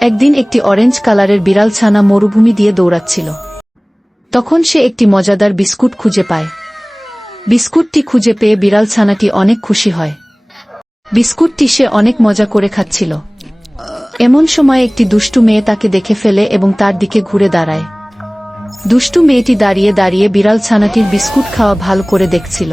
একদিন একটি অরেঞ্জ কালারের বিড়াল ছানা মরুভূমি দিয়ে দৌড়াচ্ছিল। তখন সে একটি মজাদার বিস্কুট খুঁজে পায়। বিস্কুটটি খুঁজে পেয়ে বিড়াল ছানাটি অনেক খুশি হয়। বিস্কুটটি সে অনেক মজা করে খাচ্ছিল। এমন সময় একটি দুষ্টু মেয়ে তাকে দেখে ফেলে এবং তার দিকে ঘুরে দাঁড়ায়। দুষ্টু মেয়েটি দাঁড়িয়ে দাঁড়িয়ে বিড়াল ছানাটির বিস্কুট খাওয়া ভালো করে দেখছিল।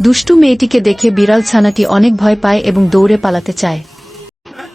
দুষ্টু মেয়েটিকে দেখে বিড়াল ছানাটি অনেক ভয় পায় এবং দৌড়ে পালাতে চায়।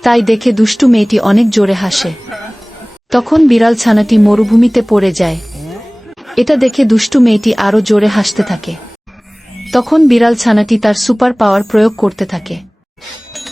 তাই দেখে দুষ্টু মেয়েটি অনেক জোরে হাসে। তখন বিড়াল ছানাটি মরুভূমিতে পড়ে যায়। এটা দেখে দুষ্টু মেয়েটি আরও জোরে হাসতে থাকে। তখন বিড়াল ছানাটি তার সুপার পাওয়ার প্রয়োগ করতে থাকে।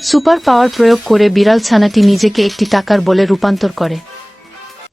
সুপার পাওয়ার প্রয়োগ করে বিড়াল ছানাটি নিজেকে একটি টাকার বলে রূপান্তর করে।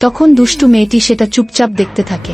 তখন দুষ্টু মেয়েটি সেটা চুপচাপ দেখতে থাকে।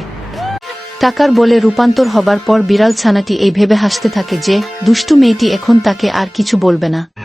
টাকার বলে রূপান্তর হবার পর বিড়াল ছানাটি এই ভেবে হাসতে থাকে যে, দুষ্টু মেয়েটি এখন তাকে আর কিছু বলবে না।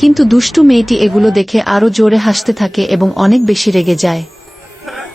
কিন্তু দুষ্টু মেয়েটি এগুলো দেখে আরও জোরে হাসতে থাকে এবং অনেক বেশি রেগে যায়।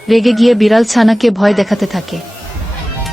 রেগে গিয়ে বিড়াল ছানাকে ভয় দেখাতে থাকে।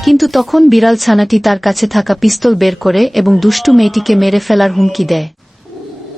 কিন্তু তখন বিড়াল ছানাটি তার কাছে থাকা পিস্তল বের করে এবং দুষ্টু মেয়েটিকে মেরে ফেলার হুমকি দেয়।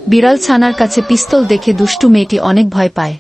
বিড়াল ছানার কাছে পিস্তল দেখে দুষ্টু মেয়েটি অনেক ভয় পায়।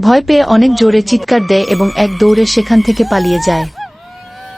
ভয় পেয়ে অনেক জোরে চিৎকার দেয় এবং এক দৌড়ে সেখান থেকে পালিয়ে যায়।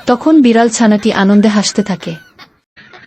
তখন বিড়াল ছানাটি আনন্দে হাসতে থাকে।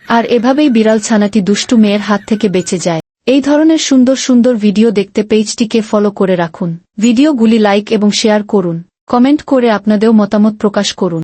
আর এভাবেই বিড়াল ছানাটি দুষ্টু মেয়ের হাত থেকে বেঁচে যায়। এই ধরনের সুন্দর সুন্দর ভিডিও দেখতে পেজটিকে ফলো করে রাখুন। ভিডিওগুলি লাইক এবং শেয়ার করুন। কমেন্ট করে আপনাদেরও মতামত প্রকাশ করুন।